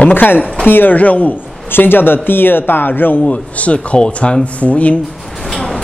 我们看第二任务，宣教的第二大任务是口传福音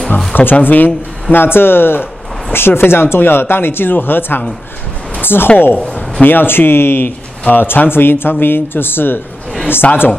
啊，口传福音。那这是非常重要的。当你进入合场之后，你要去呃传福音，传福音就是撒种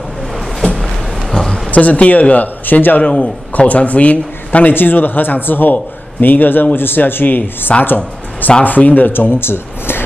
啊，这是第二个宣教任务，口传福音。当你进入了合场之后，你一个任务就是要去撒种，撒福音的种子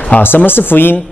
啊。什么是福音？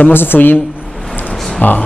什么是福音？啊，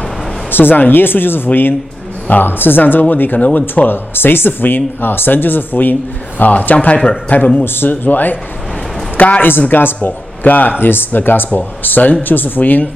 事实上，耶稣就是福音。啊，事实上这个问题可能问错了。谁是福音？啊，神就是福音。啊，江 Piper Piper 牧师说：“哎，God is the gospel. God is the gospel. 神就是福音。”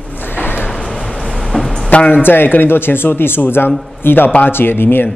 当然，在哥林多前书第十五章一到八节里面，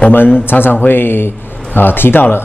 我们常常会啊提到了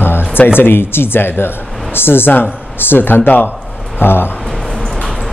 啊，在这里记载的，事实上是谈到啊。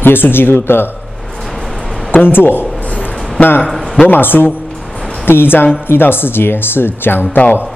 耶稣基督的工作，那罗马书第一章一到四节是讲到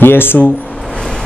耶稣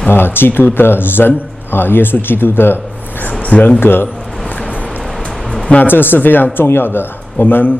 啊，基督的人啊，耶稣基督的人格。那这个是非常重要的，我们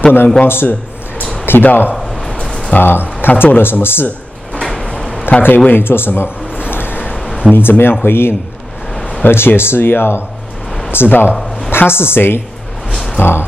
不能光是提到啊，他做了什么事，他可以为你做什么，你怎么样回应，而且是要。知道他是谁啊？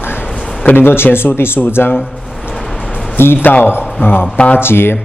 哥林多前书第十五章一到啊八节，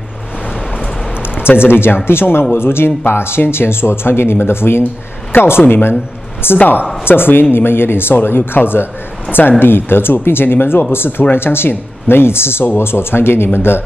在这里讲弟兄们，我如今把先前所传给你们的福音告诉你们，知道这福音你们也领受了，又靠着站立得住，并且你们若不是突然相信，能以持守我所传给你们的。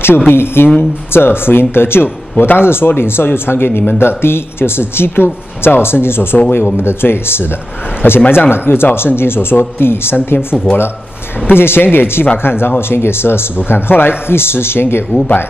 就必因这福音得救。我当时所领受又传给你们的，第一就是基督照圣经所说为我们的罪死的，而且埋葬了，又照圣经所说第三天复活了，并且显给基法看，然后显给十二使徒看，后来一时显给五百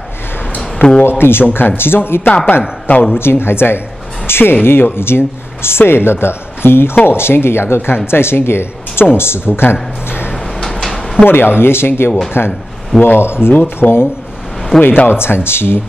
多弟兄看，其中一大半到如今还在，却也有已经睡了的。以后显给雅各看，再显给众使徒看，末了也显给我看，我如同。未到产期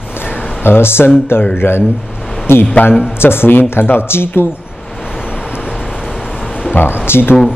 而生的人一般，这福音谈到基督啊，基督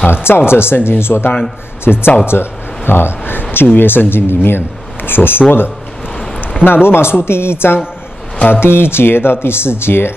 啊，照着圣经说，当然是照着啊旧约圣经里面所说的。那罗马书第一章啊第一节到第四节，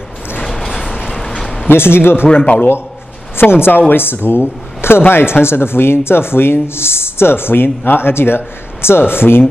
耶稣基督的仆人保罗奉召为使徒，特派传神的福音。这福音，这福音啊，要记得这福音。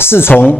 是从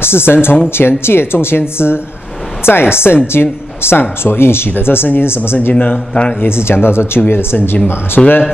是神从前借众先知在圣经上所应许的。这圣经是什么圣经呢？当然也是讲到这旧约的圣经嘛，是不是？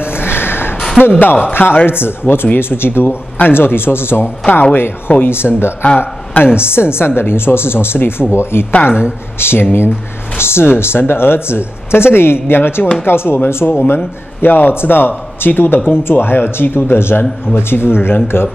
论到他儿子，我主耶稣基督，按肉体说是从大卫后裔生的；按按圣善的灵说是从死里复活，以大能显明是神的儿子。在这里，两个经文告诉我们说，我们要知道基督的工作，还有基督的人，我们基督的人格。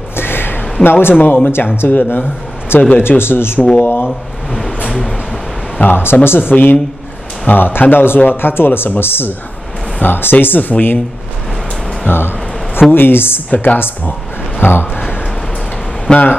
那为什么我们讲这个呢？这个就是说，啊，什么是福音？啊，谈到说他做了什么事？啊，谁是福音？啊，Who is the gospel？啊，那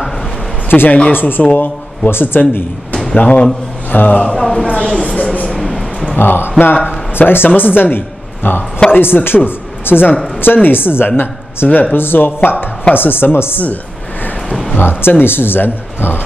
就像耶稣说我是真理，然后呃，啊，那说哎，什么是真理？啊，What is the truth？事实上，真理是人呐，是不是？不是说 What，What 是什么事？啊，真理是人啊，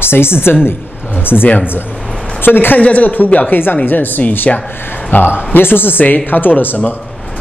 谁是真理啊？是这样子，所以你看一下这个图表，可以让你认识一下啊，耶稣是谁？他做了什么？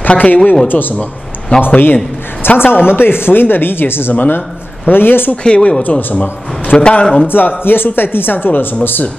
他可以为我做什么？然后回应。常常我们对福音的理解是什么呢？我说耶稣可以为我做了什么？就当然我们知道耶稣在地上做了什么事。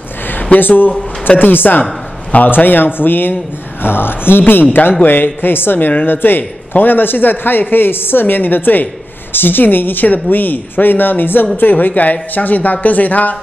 耶稣在地上啊，传扬福音啊，医病赶鬼，可以赦免人的罪。同样的，现在他也可以赦免你的罪。洗净你一切的不义，所以呢，你认罪悔改，相信他，跟随他，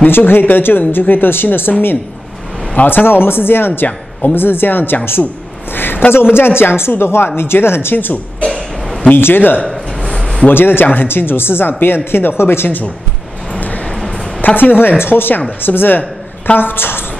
你就可以得救，你就可以得新的生命。啊，常常我们是这样讲，我们是这样讲述，但是我们这样讲述的话，你觉得很清楚？你觉得？我觉得讲得很清楚，事实上别人听得会不会清楚？他听得会很抽象的，是不是？他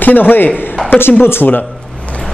听得会不清不楚的，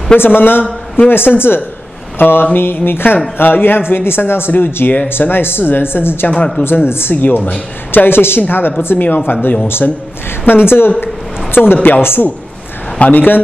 为什么呢？因为甚至。呃，你你看，呃，约翰福音第三章十六节，神爱世人，甚至将他的独生子赐给我们，叫一切信他的不至灭亡，反得永生。那你这个中的表述，啊，你跟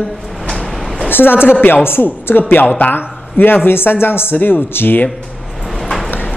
事实上，这个表述、这个表达，约翰福音三章十六节，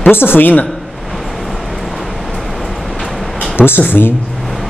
不是福音了，不是福音，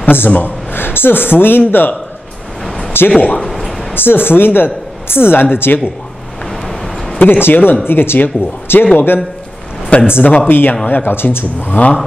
那是什么？是福音的结果，是福音的自然的结果。一个结论，一个结果，结果跟本质的话不一样啊，要搞清楚嘛啊。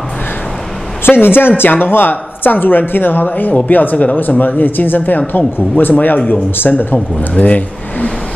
所以你这样讲的话，藏族人听的话说：“哎，我不要这个了，为什么？因为今生非常痛苦，为什么要永生的痛苦呢？对不对？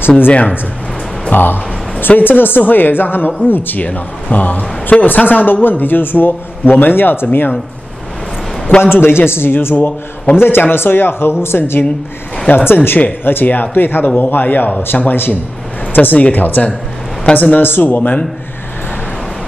是不是这样子啊？所以这个是会让他们误解了啊。所以我常常的问题就是说，我们要怎么样关注的一件事情，就是说我们在讲的时候要合乎圣经，要正确，而且呀，对他的文化要相关性。”这是一个挑战，但是呢，是我们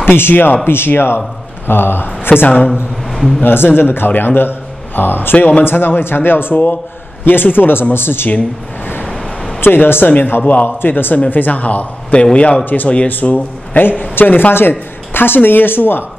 必须要、必须要啊，非常呃认真的考量的啊。所以我们常常会强调说，耶稣做了什么事情，罪得赦免好不好？罪得赦免非常好，对我要接受耶稣。哎，结果你发现他信的耶稣啊，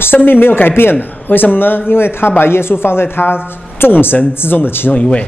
生命没有改变，为什么呢？因为他把耶稣放在他众神之中的其中一位。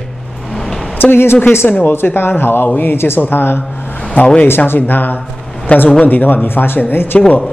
这个耶稣可以赦免我罪，当然好啊，我愿意接受他。啊，啊我也相信他，但是问题的话，你发现，哎，结果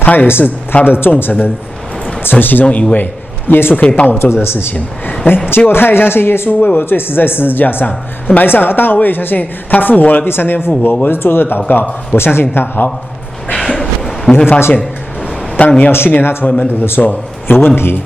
他也是他的众神的其其中一位，耶稣可以帮我做这个事情，哎，结果他也相信耶稣为我罪死在十字架上。埋上，当然我也相信他复活了，第三天复活，我是做这祷告，我相信他。好，你会发现，当你要训练他成为门徒的时候，有问题，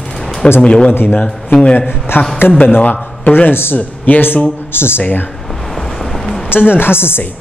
为什么有问题呢？因为他根本的话不认识耶稣是谁呀，真正他是谁？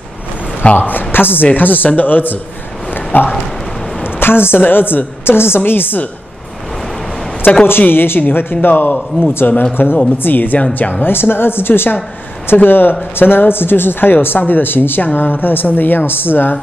啊，他是谁？他是神的儿子，啊，他是神的儿子，这个是什么意思？在过去，也许你会听到牧者们，可能我们自己也这样讲，哎，神的儿子就像这个神的儿子，就是他有上帝的形象啊，他有上帝样式啊，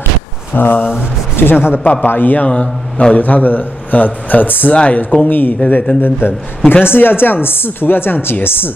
呃，就像他的爸爸一样啊，哦，有他的呃呃慈爱、有公义，对不对？等等等，你可能是要这样试图要这样解释，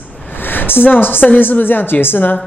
事实上，圣经是不是这样解释呢？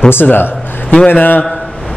不是的，因为呢。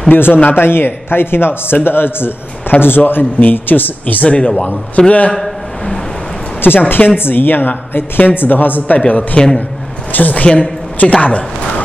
例如说拿蛋液，他一听到神的儿子，他就说：“嗯，你就是以色列的王，是不是？就像天子一样啊！哎，天子的话是代表的天呢，就是天最大的。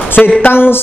所以当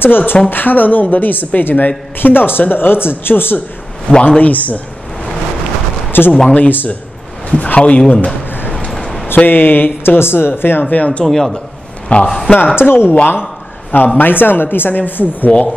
这个从他的那种的历史背景来听到神的儿子就是王的意思，就是王的意思，毫无疑问的。所以这个是非常非常重要的啊。那这个王啊，埋葬的第三天复活。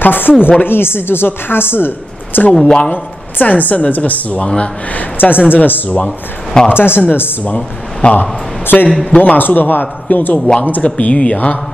他复活的意思就是说，他是这个王战胜了这个死亡了，战胜这个死亡啊，战胜了死亡啊。所以罗马书的话用作王这个比喻啊，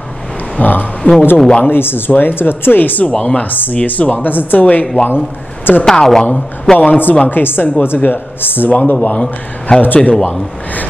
啊，用作王的意思说，哎，这个罪是王嘛，死也是王，但是这位王，这个大王，万王之王，可以胜过这个死亡的王，还有罪的王。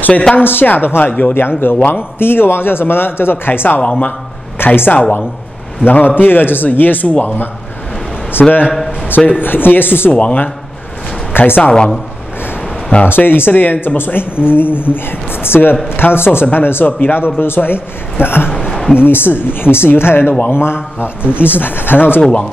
所以当下的话有两个王，第一个王叫什么呢？叫做凯撒王嘛，凯撒王。然后第二个就是耶稣王嘛，是不是？所以耶稣是王啊，凯撒王啊。所以以色列人怎么说？哎，你你这个他受审判的时候，比拉多不是说，哎，啊，你你是你是犹太人的王吗？啊，意思谈到这个王。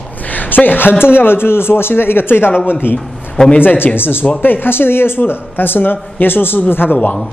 所以很重要的就是说，现在一个最大的问题，我们也在检视说，对他信了耶稣的，但是呢，耶稣是不是他的王？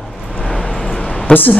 不是的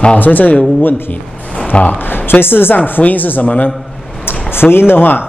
啊，所以这有个问题。啊，所以事实上，福音是什么呢？福音的话，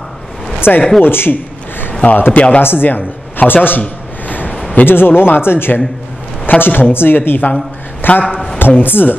在过去啊的表达是这样的：好消息，也就是说，罗马政权他去统治一个地方，他统治的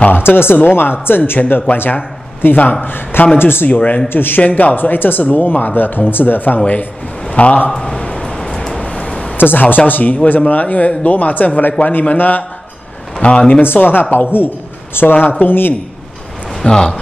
啊，这个是罗马政权的管辖地方，他们就是有人就宣告说：“哎，这是罗马的统治的范围。”啊，这是好消息。为什么呢？因为罗马政府来管你们呢，啊，你们受到他保护，受到他供应。啊，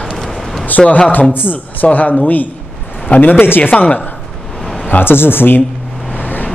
受到他的统治，受到他的奴役，啊，你们被解放了，啊，这是福音。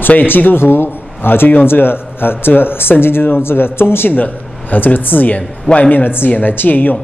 所以基督徒啊，就用这个呃，这个圣经就用这个中性的呃这个字眼，外面的字眼来借用。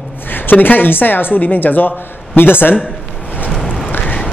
所以你看以赛亚书里面讲说，你的神，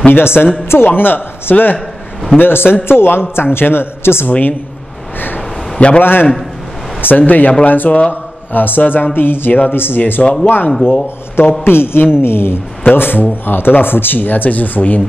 你的神做王了，是不是？你的神做王掌权了，就是福音。亚伯拉罕，神对亚伯拉罕说。啊，十二章第一节到第四节说，万国都必因你得福啊，得到福气啊，这就是福音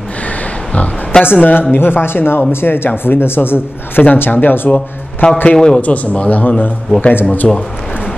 啊。但是呢，你会发现呢，我们现在讲福音的时候是非常强调说，他可以为我做什么，然后呢，我该怎么做。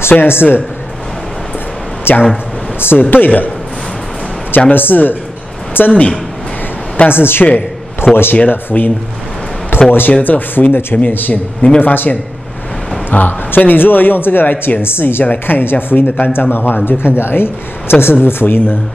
虽然是讲是对的，讲的是真理，但是却妥协了福音，妥协了这个福音的全面性。你没有发现？啊，所以你如果用这个来检视一下，来看一下福音的单章的话，你就看见，哎，这是不是福音呢？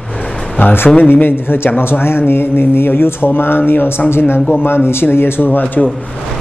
啊，福音里面会讲到说，哎呀，你你你有忧愁吗？你有伤心难过吗？你信了耶稣的话，就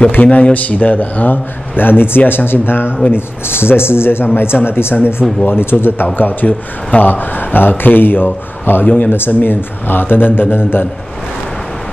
有平安有喜乐的啊。啊，你只要相信他为你死在十字架上埋葬了，第三天复活，你做这祷告就啊啊可以有啊永远的生命啊等等等等等等。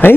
哎，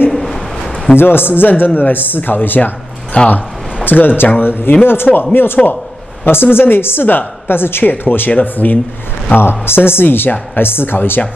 你如果是认真的来思考一下啊。这个讲了有没有错？没有错，啊，是不是真理？是的，但是却妥协了福音，啊，深思一下，来思考一下。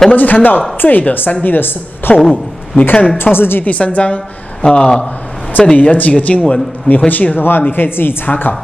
我们去谈到罪的三 D 的透露，你看创世纪第三章，啊，这里有几个经文，你回去的话，你可以自己查考。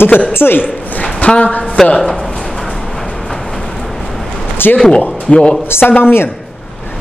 一个罪，它的结果有三方面，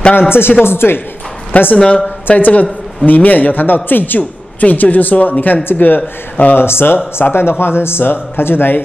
当然这些都是罪，但是呢，在这个里面有谈到罪疚。罪疚就是说，你看这个呃蛇撒旦的化身蛇，他就来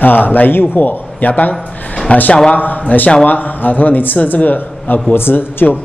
啊来诱惑亚当啊夏娃来夏娃啊，他说你吃了这个呃果子就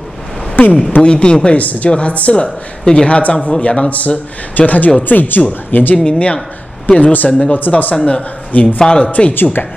并不一定会死，结果他吃了又给她的丈夫亚当吃，结果他就有罪疚了，眼睛明亮，便如神，能够知道善恶，引发了罪疚感，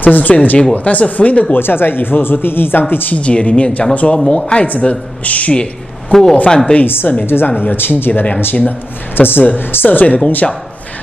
这是罪的结果。但是福音的果效在以弗所书第一章第七节里面讲到说，蒙爱子的血。过犯得以赦免，就让你有清洁的良心了，这是赦罪的功效。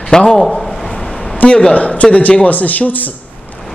然后第二个罪的结果是羞耻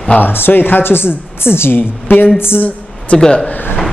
啊，所以他就是自己编织这个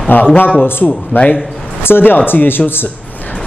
啊无花果树来遮掉自己的羞耻，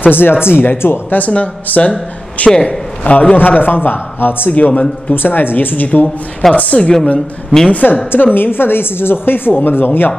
这是要自己来做。但是呢，神却啊用他的方法啊赐给我们独生爱子耶稣基督，要赐给我们名分。这个名分的意思就是恢复我们的荣耀。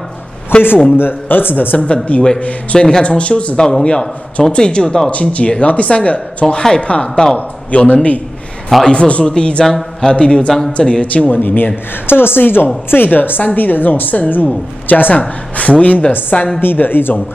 恢复我们的儿子的身份地位，所以你看，从羞耻到荣耀，从罪疚到清洁，然后第三个，从害怕到有能力。好，以父书第一章还有第六章这里的经文里面，这个是一种罪的三 D 的这种渗入，加上福音的三 D 的一种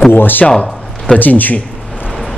果效的进去。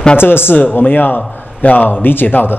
那这个是我们要要理解到的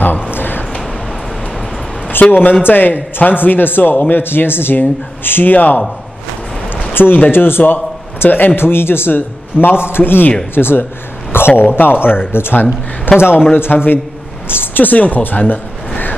啊。所以我们在传福音的时候，我们有几件事情需要。注意的就是说，这个 M to E 就是 mouth to ear，就是口到耳的传。通常我们的传福音就是用口传的，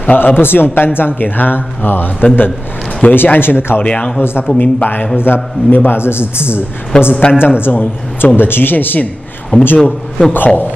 呃，而不是用单张给他啊等等。有一些安全的考量，或者是他不明白，或者他没有办法认识字，或者是单张的这种这种的局限性，我们就用口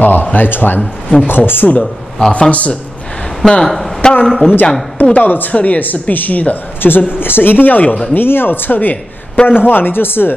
啊来传，用口述的啊方式。那当然，我们讲布道的策略是必须的，就是是一定要有的，你一定要有策略。不然的话，你就是，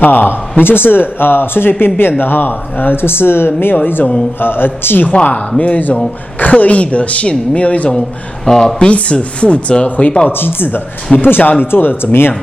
啊，你就是呃随随便便的哈，呃，就是没有一种呃计划，没有一种刻意的性，没有一种呃彼此负责回报机制的。你不晓得你做的怎么样，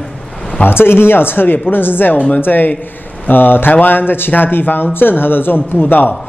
啊，这一定要策略。不论是在我们在呃台湾，在其他地方，任何的这种步道。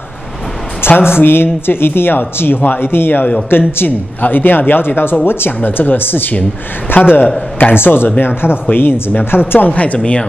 传福音就一定要有计划，一定要有跟进啊！一定要了解到说，我讲的这个事情，他的感受怎么样，他的回应怎么样，他的状态怎么样？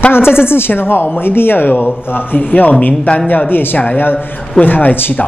当然，在这之前的话，我们一定要有啊，要有名单要列下来，要为他来祈祷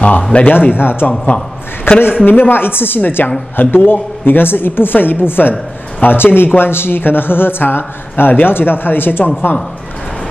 啊，来了解他的状况。可能你没有办法一次性的讲很多，你可能是一部分一部分啊，建立关系，可能喝喝茶啊，了解到他的一些状况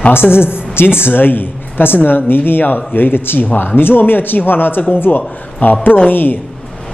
啊，甚至仅此而已。但是呢，你一定要有一个计划。你如果没有计划呢，这工作啊不容易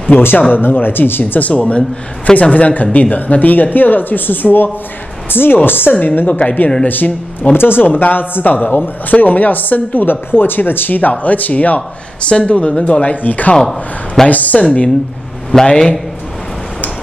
有效的能够来进行，这是我们非常非常肯定的。那第一个，第二个就是说，只有圣灵能够改变人的心。我们这是我们大家知道的。我们所以我们要深度的迫切的祈祷，而且要深度的能够来依靠来圣灵来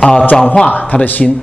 啊转化他的心。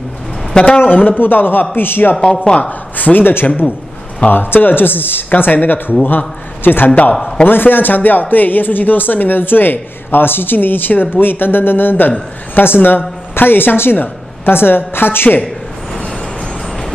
那当然，我们的布道的话，必须要包括福音的全部。啊，这个就是刚才那个图哈，就谈到我们非常强调对耶稣基督赦免的罪啊，洗净了一切的不义等等等等等。但是呢，他也相信了，但是他却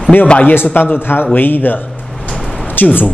没有把耶稣当做他唯一的救主，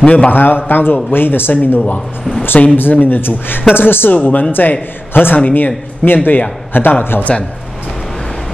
没有把他当做唯一的生命的王，生命生命的主。那这个是我们在合场里面面对啊很大的挑战。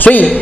所以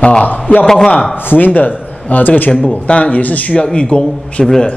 啊，要包括福音的。呃，这个全部当然也是需要预工，是不是？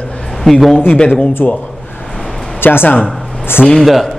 预工预备的工作，加上福音的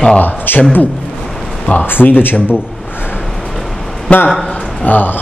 啊全部啊福音的全部。那啊，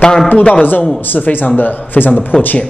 当然布道的任务是非常的非常的迫切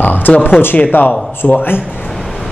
啊，这个迫切到说，哎，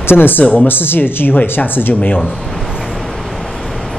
真的是我们失去的机会，下次就没有了。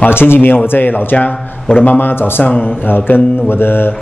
啊，前几年我在老家，我的妈妈早上呃跟我的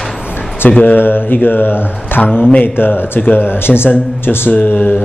这个一个堂妹的这个先生，就是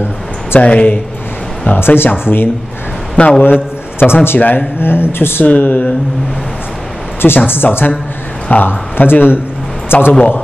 在啊分享福音。那我早上起来，嗯，就是就想吃早餐，啊，他就找着我，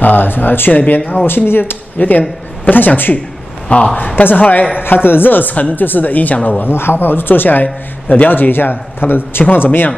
啊去那边，啊，我心里就有点不太想去。啊！但是后来他的热忱就是的影响了我，说好吧，我就坐下来，呃，了解一下他的情况怎么样。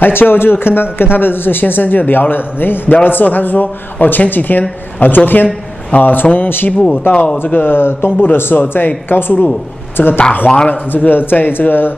哎，结果就跟他跟他的这个先生就聊了，哎，聊了之后，他就说，哦，前几天啊，昨天啊，从西部到这个东部的时候，在高速路这个打滑了，这个在这个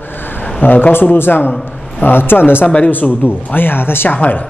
呃高速路上啊转了三百六十五度，哎呀，他吓坏了，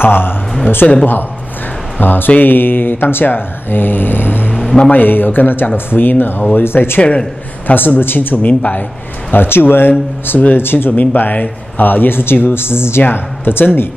啊，睡得不好，啊，所以当下，哎。妈妈也有跟他讲的福音了，我就在确认他是不是清楚明白啊救恩是不是清楚明白啊耶稣基督十字架的真理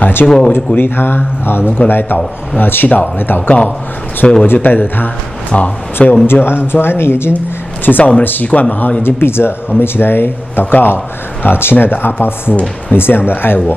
啊，结果我就鼓励他啊能够来祷啊祈祷来祷告，所以我就带着他啊，所以我们就啊说哎你眼睛就照我们的习惯嘛哈眼睛闭着，我们一起来祷告啊亲爱的阿巴父，你这样的爱我。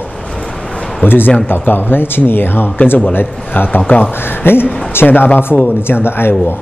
我就这样祷告，哎，请你也哈跟着我来啊祷告，哎，亲爱的阿巴父，你这样的爱我，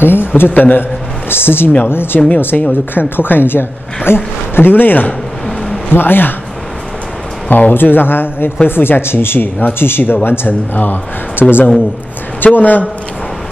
哎，我就等了十几秒，哎，竟然没有声音，我就看偷看一下，哎呀，他流泪了，我说哎呀，哦，我就让他哎恢复一下情绪，然后继续的完成啊这个任务。结果呢，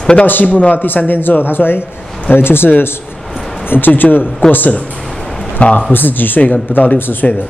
回到西部的话，第三天之后，他说，哎，呃，就是就就过世了，啊，五十几岁跟不到六十岁的。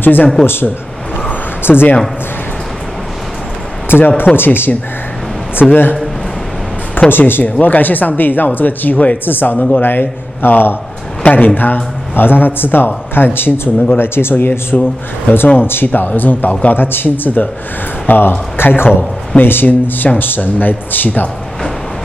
就这样过世了，是这样，这叫迫切性，是不是？哦，谢谢，我要感谢上帝，让我这个机会至少能够来啊带领他啊，让他知道他很清楚能够来接受耶稣，有这种祈祷，有这种祷告，他亲自的啊开口，内心向神来祈祷，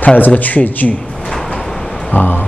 他有这个确据啊，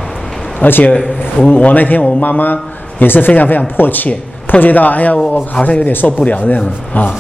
而且我我那天我妈妈也是非常非常迫切。迫切到，哎呀，我好像有点受不了这样啊！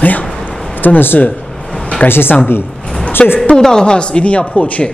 哎呀，真的是感谢上帝。所以布道的话是一定要迫切。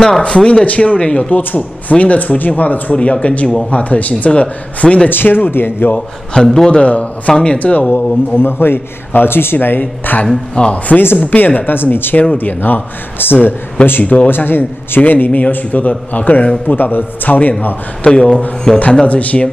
那福音的切入点有多处，福音的处境化的处理要根据文化特性。这个福音的切入点有很多的方面，这个我我们我们会啊继续来谈啊。福音是不变的，但是你切入点啊是有许多。我相信学院里面有许多的啊个人布道的操练啊都有有谈到这些。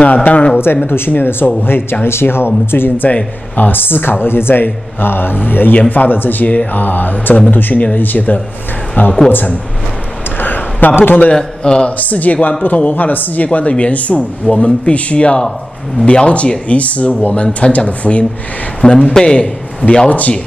那当然，我在门徒训练的时候，我会讲一些哈，我们最近在啊思考，而且在啊研发的这些啊这个门徒训练的一些的啊过程。那不同的呃世界观，不同文化的世界观的元素，我们必须要了解，以使我们传讲的福音能被了解。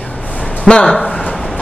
那。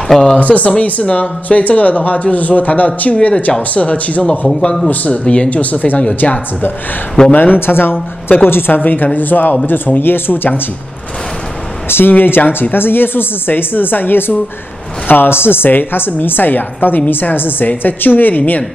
呃，这什么意思呢？所以这个的话，就是说谈到旧约的角色和其中的宏观故事的研究是非常有价值的。我们常常在过去传福音，可能就说啊，我们就从耶稣讲起，新约讲起。但是耶稣是谁？事实上，耶稣啊是谁？他是弥赛亚。到底弥赛亚是谁？在旧约里面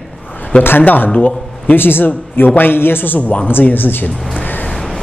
有谈到很多，尤其是有关于耶稣是王这件事情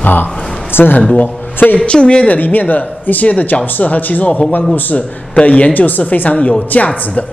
啊，真很多。所以旧约的里面的一些的角色和其中的宏观故事的研究是非常有价值的，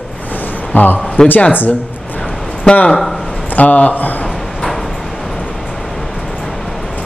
啊，有价值。那呃，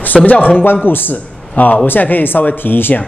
什么叫宏观故事啊？我现在可以稍微提一下。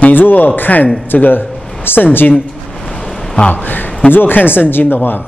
你如果看这个圣经啊，你如果看圣经的话，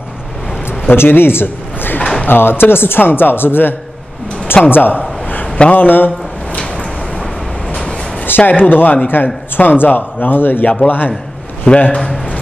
我举例子啊，这个是创造，是不是？创造，然后呢？下一步的话，你看创造，然后是亚伯拉罕，对不对？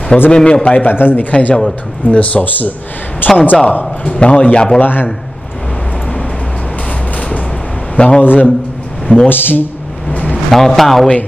我这边没有白板，但是你看一下我的图，你的手势，创造，然后亚伯拉罕，然后是摩西，然后大卫，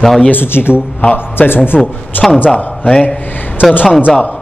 然后耶稣基督。好，再重复创造，哎，这个创造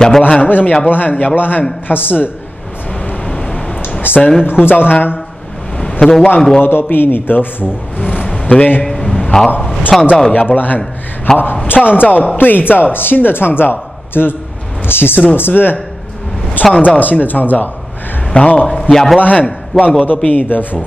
亚伯拉罕，为什么亚伯拉罕？亚伯拉罕他是神呼召他，他说万国都必你得福，对不对？好，创造亚伯拉罕。好，创造对照新的创造，就是启示录，是不是？创造新的创造。然后亚伯拉罕，万国都必得福。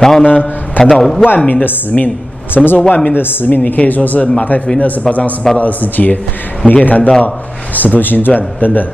然后呢，谈到万民的使命，什么是万民的使命？你可以说是马太福音二十八章十八到二十节，你可以谈到使徒行传等等。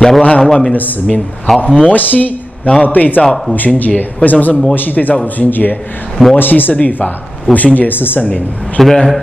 亚伯拉罕万民的使命。好，摩西，然后对照五旬节。为什么是摩西对照五旬节？摩西是律法，五旬节是圣灵，是不是？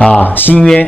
啊，新约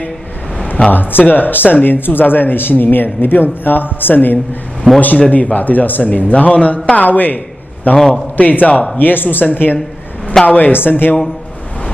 啊，这个圣灵驻扎在你心里面，你不用啊，圣灵，摩西的律法对照圣灵。然后呢，大卫，然后对照耶稣升天，大卫升天，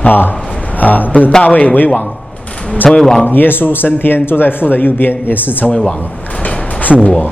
啊啊，不是大卫为王，成为王，耶稣升天，坐在父的右边，也是成为王。父我，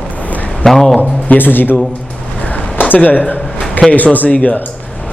然后耶稣基督，这个可以说是一个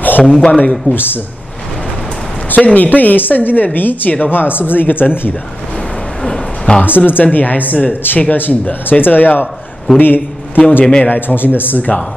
宏观的一个故事。所以你对于圣经的理解的话，是不是一个整体的？啊，是不是整体还是切割性的？所以这个要鼓励弟兄姐妹来重新的思考，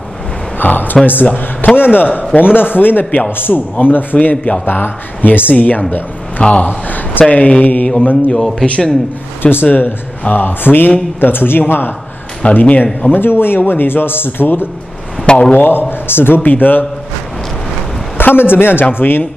啊，重新思考。同样的，我们的福音的表述，我们的福音的表达也是一样的啊。在我们有培训，就是啊，福音的处境化。啊，里面我们就问一个问题：说使徒保罗、使徒彼得，他们怎么样讲福音？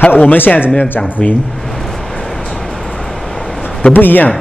还有我们现在怎么样讲福音？有不一样。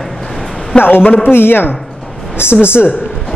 那我们的不一样，是不是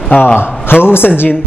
啊？合乎圣经？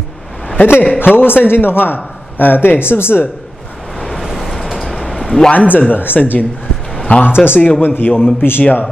哎，对，合乎圣经的话，呃，对，是不是完整的圣经？啊，这是一个问题，我们必须要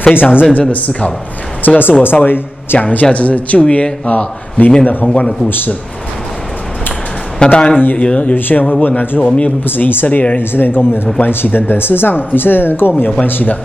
非常认真的思考的。这个是我稍微讲一下，就是旧约啊里面的宏观的故事。那当然，有有人有些人会问呢，就是我们又不是以色列人，以色列人跟我们有什么关系等等。事实上，以色列人跟我们有关系的。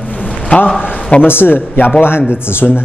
啊，我们是亚伯拉罕的子孙呢，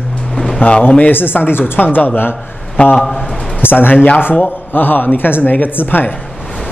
啊，我们也是上帝所创造的啊。闪含亚佛啊哈，你看是哪一个支派？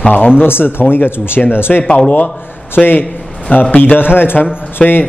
啊，我们都是同一个祖先的。所以保罗，所以呃彼得他在传，所以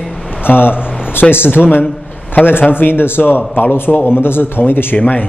呃所以使徒们。他在传福音的时候，保罗说：“我们都是同一个血脉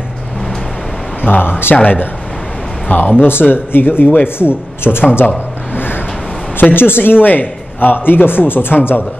啊下来的，啊，我们都是一个一位父所创造的，所以就是因为啊一个父所创造的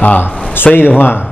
啊，所以的话，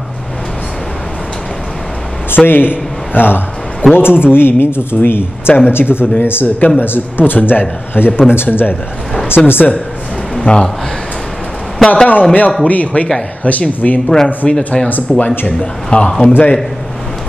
所以啊国族主义、民族主义在我们基督徒里面是根本是不存在的，而且不能存在的，是不是啊？”那当然，我们要鼓励悔改和信福音，不然福音的传扬是不完全的啊。我们在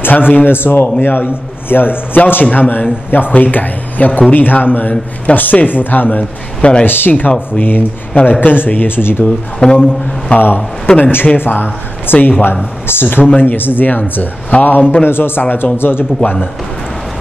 传福音的时候，我们要要邀请他们要悔改，要鼓励他们，要说服他们，要来信靠福音，要来跟随耶稣基督。我们啊，不能缺乏这一环。使徒们也是这样子啊。我们不能说撒了种之后就不管了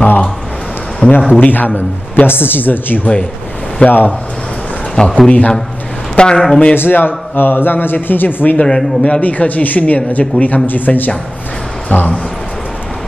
啊。我们要鼓励他们，不要失去这个机会，要啊鼓励他们。当然，我们也是要呃，让那些听信福音的人，我们要立刻去训练，而且鼓励他们去分享，啊，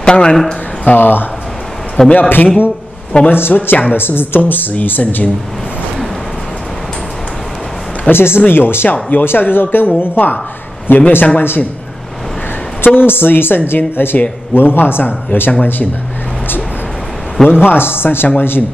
当然，呃，我们要评估我们所讲的是不是忠实于圣经，而且是不是有效？有效就是说跟文化有没有相关性？忠实于圣经，而且文化上有相关性的，文化上相关性，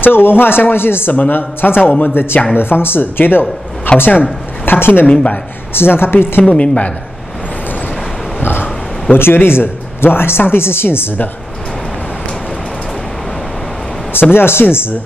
这个文化相关性是什么呢？常常我们的讲的方式觉得。好像他听得明白，实际上他并听不明白的。啊，我举个例子，说：“哎，上帝是信实的。”什么叫信实？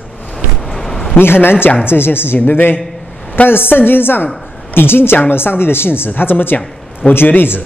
你很难讲这些事情，对不对？但是圣经上已经讲了上帝的信实，他怎么讲？我举个例子，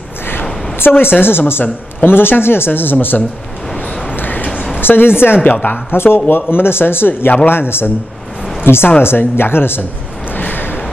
这位神是什么神？我们说相信的神是什么神？圣经是这样表达，他说：“我我们的神是亚伯拉罕的神，以撒的神，雅各的神。”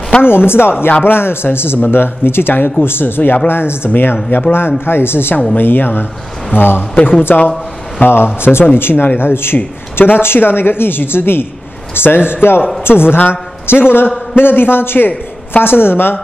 当我们知道亚伯拉罕的神是什么的，你就讲一个故事，说亚伯拉罕是怎么样？亚伯拉罕他也是像我们一样啊，啊，被呼召啊，神说你去哪里，他就去。就他去到那个应许之地，神要祝福他，结果呢，那个地方却发生了什么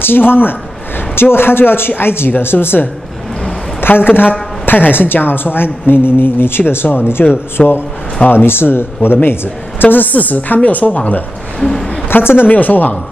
饥荒了，结果他就要去埃及了，是不是？他跟他太太先讲好说，哎，你你你你去的时候，你就说啊，你是我的妹子，这是事实，他没有说谎的，他真的没有说谎。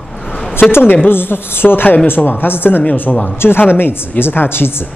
所以重点不是说说他有没有说谎，他是真的没有说谎，就是他的妹子，也是他的妻子。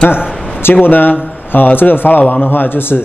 那结果呢？呃，这个法老王的话就是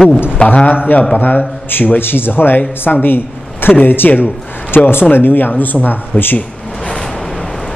误把他要把他娶为妻子。后来上帝特别介入，就送了牛羊，就送他回去。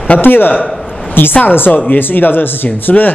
那第二个以撒的时候也是遇到这个事情，是不是？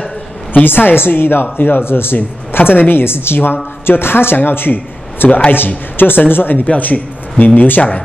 以撒也是遇到遇到这个事情，他在那边也是饥荒，就他想要去这个埃及，就神说：“哎，你不要去，你留下来。”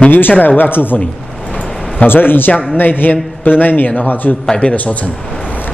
你留下来，我要祝福你，啊，所以以下那一天不是那一年的话，就是百倍的收成，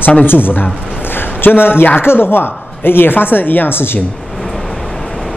上帝祝福他。就呢，雅各的话，也发生一样事情，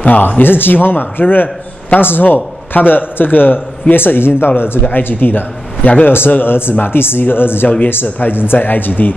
啊，也是饥荒嘛，是不是？当时候他的这个约瑟已经到了这个埃及地了，雅各有十二个儿子嘛，第十一个儿子叫约瑟，他已经在埃及地，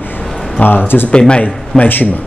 啊，就是被卖卖去嘛。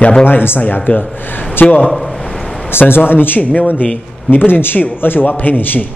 亚伯拉罕、以上、雅各，结果神说：“哎，你去没有问题，你不仅去，而且我要陪你去，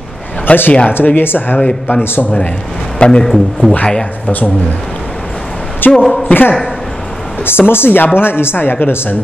而且啊，这个约瑟还会把你送回来，把你的骨骨骸呀，把送回来。”结果你看，什么是亚伯拉罕、以撒、雅各的神？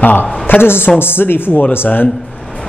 啊，他就是从死里复活的神，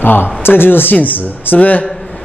啊，这个就是信实，是不是？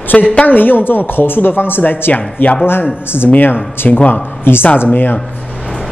所以，当你用这种口述的方式来讲亚伯拉罕是怎么样情况，以撒怎么样？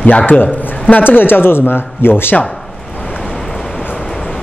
雅各，那这个叫做什么？有效。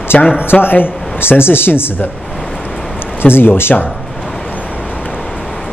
讲说，哎，神是信实的，就是有效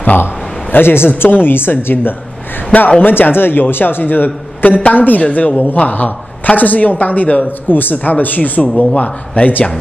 啊，而且是忠于圣经的。那我们讲这个有效性，就是跟当地的这个文化哈，它就是用当地的故事、它的叙述文化来讲的。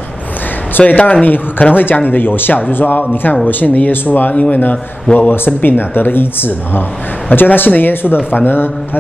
所以，当然你可能会讲你的有效，就是说哦，你看我信了耶稣啊，因为呢，我我生病了，得了医治了哈。啊，就他信了耶稣的，反而他，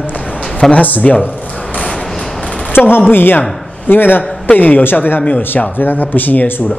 反正他死掉了，状况不一样。因为呢，对你有效，对他没有效，所以他他不信耶稣了。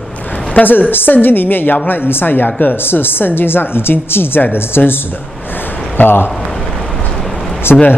但是圣经里面亚伯拉罕、以撒、雅各是圣经上已经记载的是真实的，啊，是不是？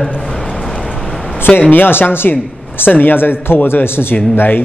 所以你要相信圣灵要在透过这个事情来。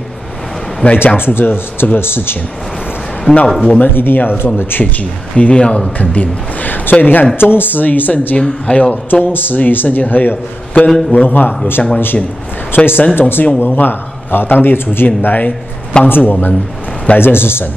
来讲述这这个事情，那我们一定要有这种的确据，一定要肯定。所以你看，忠实于圣经，还有忠实于圣经，还有跟文化有相关性。所以神总是用文化啊，当地的处境来帮助我们来认识神。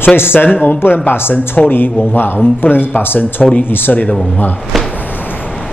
所以神，我们不能把神抽离文化，我们不能把神抽离以色列的文化。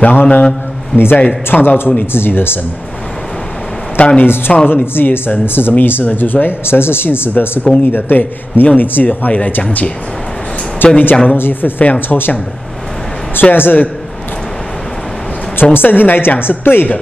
然后呢，你再创造出你自己的神。当然，你创造出你自己的神是什么意思呢？就是说，哎，神是信实的，是公义的。对你用你自己的话语来讲解，就你讲的东西是非常抽象的，虽然是从圣经来讲是对的，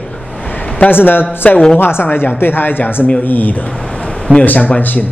但是呢，在文化上来讲，对他来讲是没有意义的，没有相关性。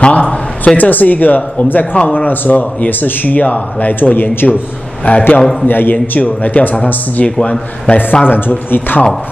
好，所以这是一个我们在跨文化的时候也是需要来做研究，来调来研究来调查他世界观，来发展出一套。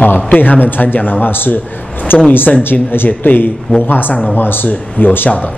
啊，对他们传讲的话是忠于圣经，而且对文化上的话是有效的。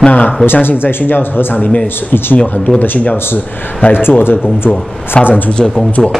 那我相信在宣教合场里面是已经有很多的宣教师来做这个工作，发展出这个工作。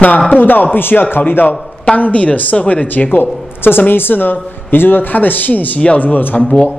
那布道必须要考虑到当地的社会的结构，这什么意思呢？也就是说，他的信息要如何传播，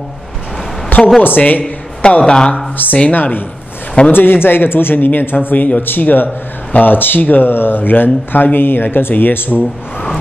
透过谁到达谁那里。我们最近在一个族群里面传福音，有七个呃七个人，他愿意来跟随耶稣。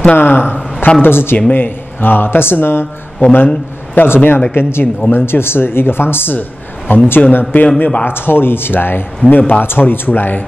那她们都是姐妹啊，但是呢，我们要怎么样来跟进？我们就是一个方式，我们就呢，不要没有把它抽离起来，没有把它抽离出来，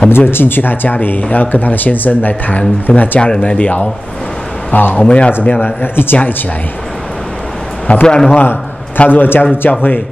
我们就进去他家里，要跟他的先生来谈，跟他家人来聊，啊，我们要怎么样呢？要一家一起来，啊，不然的话，他如果加入教会，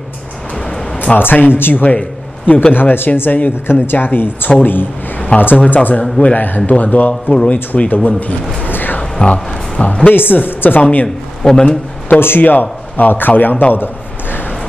啊，参与聚会，又跟他的先生又跟着家里抽离，啊，这会造成未来很多很多不容易处理的问题。啊啊，类似这方面，我们都需要啊考量到的。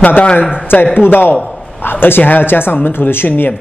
那当然，在布道，而且还要加上门徒的训练，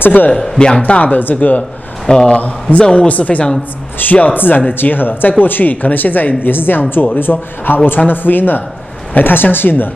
这个两大的这个呃任务是非常需要自然的结合。在过去，可能现在也是这样做，就是说，好，我传了福音了，哎，他相信了，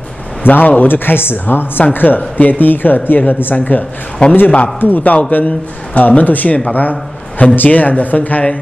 然后我就开始啊上课，第第一课、第二课、第三课，我们就把布道跟呃门徒训练把它很截然的分开。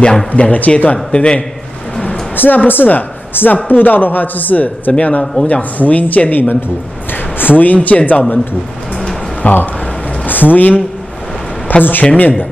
两两个阶段，对不对？实际上不是的，实际上布道的话就是怎么样呢？我们讲福音建立门徒，福音建造门徒，啊，福音它是全面的，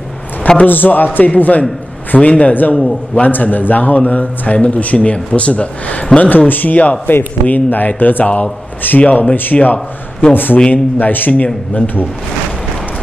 它不是说啊这一部分福音的任务完成了，然后呢才门徒训练，不是的，门徒需要被福音来得着，需要我们需要用福音来训练门徒，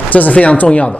这是非常重要的。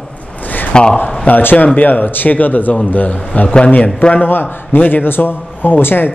好，呃，千万不要有切割的这种的呃观念，不然的话，你会觉得说，哦，我现在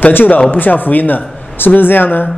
得救了，我不需要福音了，是不是这样呢？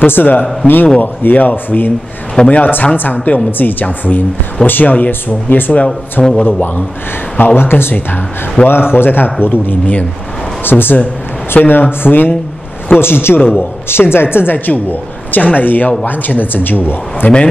不是的，你我也要福音，我们要常常对我们自己讲福音。我需要耶稣，耶稣要成为我的王，好，我要跟随他，我要活在他的国度里面，是不是？所以呢，福音过去救了我，现在正在救我，将来也要完全的拯救我，你们。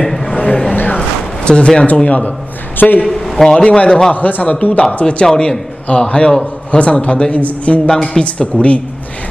这是非常重要的。所以哦，另外的话，合场的督导这个教练啊，还有合场的团队应应当彼此的鼓励。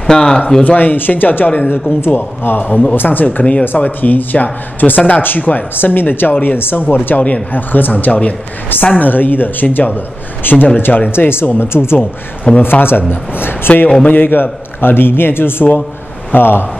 那有关于宣教教练的工作啊，我们我上次有可能也有稍微提一下，就三大区块：生命的教练、生活的教练，还有合场教练，三合一的宣教的宣教的教练，这也是我们注重我们发展的。所以我们有一个啊理念，就是说啊，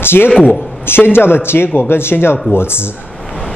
结果宣教的结果跟宣教的果子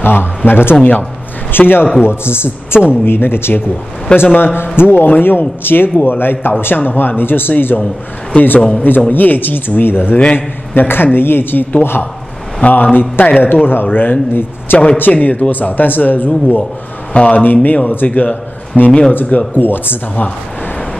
啊哪个重要？宣教的果子是重于那个结果。为什么？如果我们用结果来导向的话，你就是一种一种一种业绩主义的，对不对？你要看你的业绩多好啊，你带了多少人，你教会建立了多少。但是如果啊，你没有这个，你没有这个果子的话，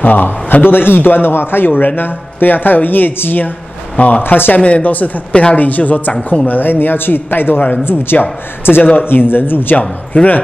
啊，很多的异端的话，他有人呢，对呀，他有业绩啊，啊，他下面都是他被他领袖所掌控的。哎，你要去带多少人入教，这叫做引人入教嘛，是不是？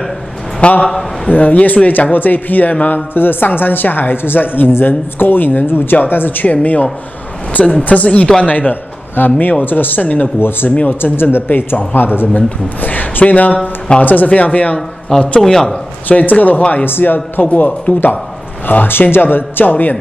啊，呃，耶稣也讲过这一批人吗？就是上山下海，就是要引人、勾引人入教，但是却没有真，他是异端来的啊，没有这个圣灵的果子，没有真正的被转化的这门徒。所以呢，啊，这是非常非常啊重要的。所以这个的话，也是要透过督导啊，宣教的教练、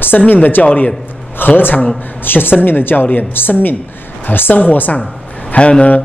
生命的教练、何场生命的教练、生命啊生活上，还有呢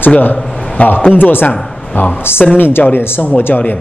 这个啊工作上。啊，生命教练、生活教练，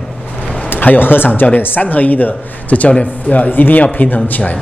还有合场教练，三合一的这教练要一定要平衡起来。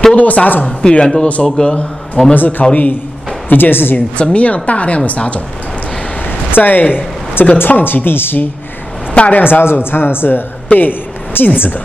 多多撒种，必然多多收割。我们是考虑一件事情，怎么样大量的撒种，在这个创启地区，大量撒种常常是被禁止的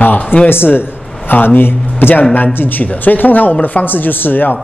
啊，因为是啊你比较难进去的，所以通常我们的方式就是要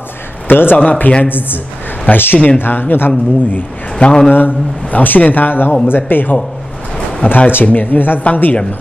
得着那平安之子。来训练他用他的母语，然后呢，然后训练他，然后我们在背后，啊，他在前面，因为他是当地人嘛，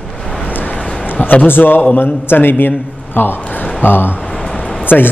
而不是说我们在那边啊啊，在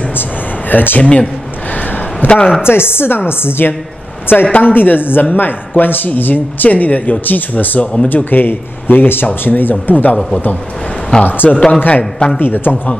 呃前面。当然，在适当的时间，在当地的人脉关系已经建立的有基础的时候，我们就可以有一个小型的一种布道的活动，啊，这端看当地的状况，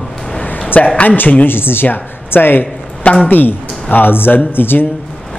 在安全允许之下，在当地。啊，人已经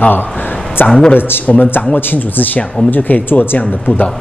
啊掌握了，我们掌握清楚之下，我们就可以做这样的布道。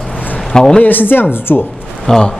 好，我们也是这样子做啊。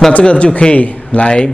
那这个就可以来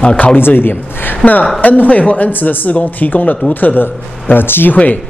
啊考虑这一点。那恩惠或恩慈的施工提供了独特的呃机会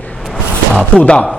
啊布道，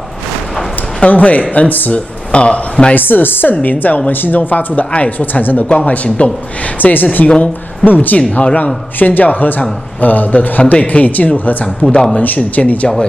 恩惠恩慈。呃，乃是圣灵在我们心中发出的爱所产生的关怀行动，这也是提供路径哈，让宣教合场呃的团队可以进入合场布道门训、建立教会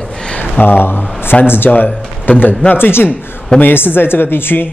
啊、繁殖教会等等。那最近我们也是在这个地区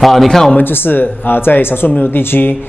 啊，你看我们就是啊，在少数民族地区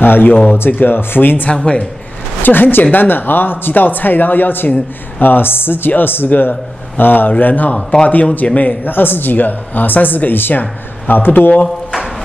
啊有这个福音参会，很简单的啊几道菜，然后邀请啊十几二十个。呃，人哈，包括弟兄姐妹，二十几个啊，三十个以下啊，不多。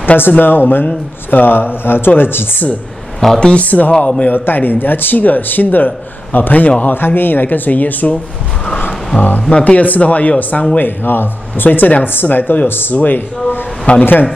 但是呢，我们呃呃做了几次啊。第一次的话，我们有带领啊七个新的啊朋友哈，他愿意来跟随耶稣啊。那第二次的话也有三位啊，所以这两次来都有十位啊。你看。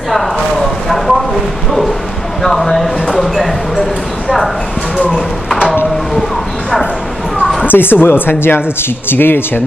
让我们能够在我的地下能够。这一次我有参加，是几几个月前。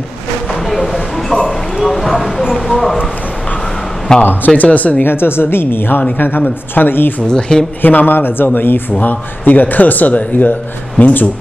啊，所以这个是你看，这是利米哈，你看他们穿的衣服是黑黑妈妈的这种的衣服哈，一个特色的一个民族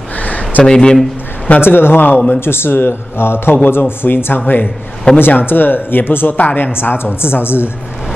在那边。那这个的话，我们就是啊，透过这种福音参会，我们讲这个也不是说大量撒种，至少是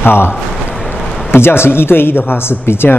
啊，比较起一对一的话是比较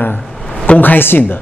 公开性的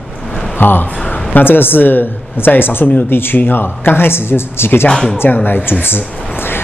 啊。那这个是在少数民族地区哈，刚开始就是几个家庭这样来组织，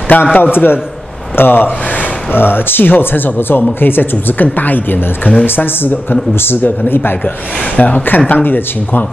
当然到这个呃。呃，气候成熟的时候，我们可以再组织更大一点的，可能三四个，可能五十个，可能一百个，然后看当地的情况，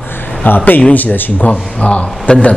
啊，被允许的情况啊，等等。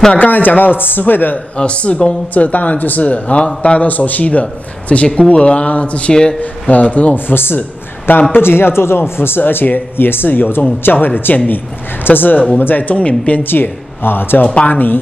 那刚才讲到词汇的呃四工，这当然就是啊，大家都熟悉的这些孤儿啊，这些呃这种服饰。但不仅要做这种服饰，而且也是有这种教会的建立。这是我们在中缅边界啊，叫巴尼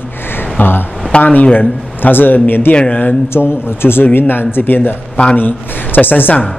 啊，巴尼人。他是缅甸人，中就是云南这边的巴尼，在山上。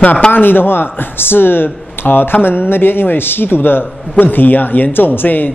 那巴尼的话是啊，他们那边因为吸毒的问题啊严重，所以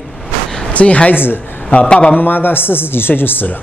这些孩子啊爸爸妈妈到四十几岁就死了，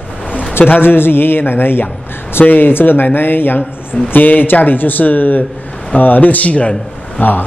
所以他就是爷爷奶奶养，所以这个奶奶养爷爷家里就是呃六七个人啊，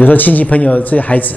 有时候亲戚朋友这些孩子，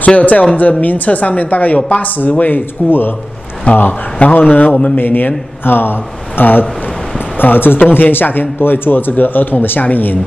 所以在我们的名册上面大概有八十位孤儿啊，然后呢，我们每年啊啊。啊，就是冬天、夏天都会做这个儿童的夏令营，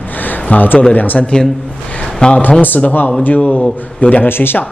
啊，做了两三天，然后同时的话，我们就有两个学校，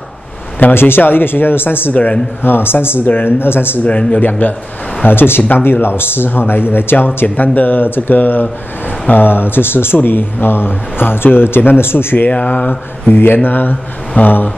两个学校，一个学校就三十个人啊，三十个人、二三十个人有两个，啊，就请当地的老师哈来来教简单的这个，呃，就是数理啊啊，就简单的数学啊、语言呐啊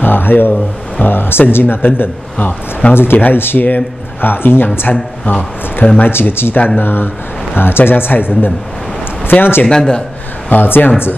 啊，还有呃圣经啊等等啊，然后就给他一些。啊，营养餐啊，可能买几个鸡蛋呐，啊，加加菜等等，非常简单的啊，这样子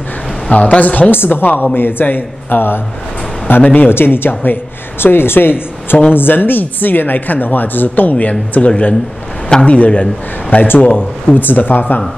啊。但是同时的话，我们也在啊啊那边有建立教会，所以所以从人力资源来看的话，就是动员这个人当地的人来做物资的发放。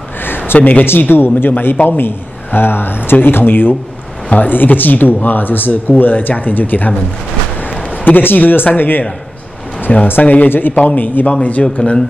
所以每个季度我们就买一包米啊，就一桶油啊，一个季度啊，就是孤儿的家庭就给他们一个季度就三个月了。啊，三个月就一包米，一包米就可能，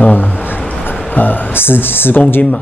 嗯，呃，十十公斤嘛，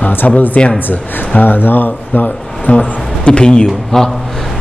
啊，差不多是这样子，啊，然后，然后，然后一瓶油，啊，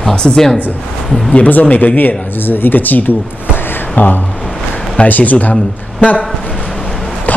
啊，是这样子，也不是说每个月了，就是一个季度，啊，来协助他们。那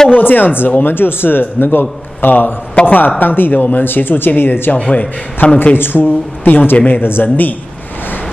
透过这样子，我们就是能够，呃，包括当地的我们协助建立的教会，他们可以出弟兄姐妹的人力。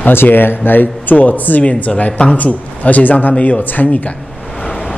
而且来做志愿者来帮助，而且让他们也有参与感，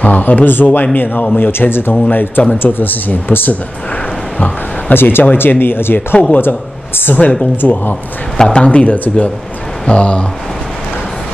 啊，而不是说外面啊，我们有全职同工来专门做这个事情，不是的，啊，而且教会建立，而且透过这个词汇的工作哈，把当地的这个呃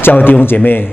教会弟兄姐妹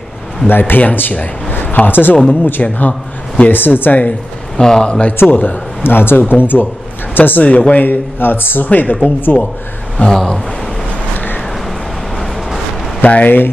来培养起来，好，这是我们目前哈也是在呃来做的啊这个工作，这是有关于啊词汇的工作啊。来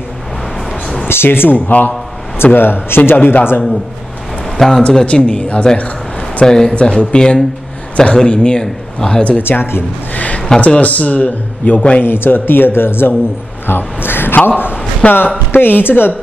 协助哈这个宣教六大任务，当然这个敬礼啊，在在在河边，在河里面啊，还有这个家庭，啊，这个是有关于这第二的任务啊。好，那对于这个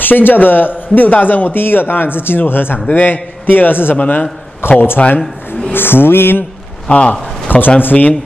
宣教的六大任务，第一个当然是进入合场，对不对？第二个是什么呢？口传福音啊，口传福音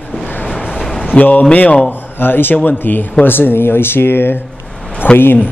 有没有？呃，一些问题，或者是你有一些回应。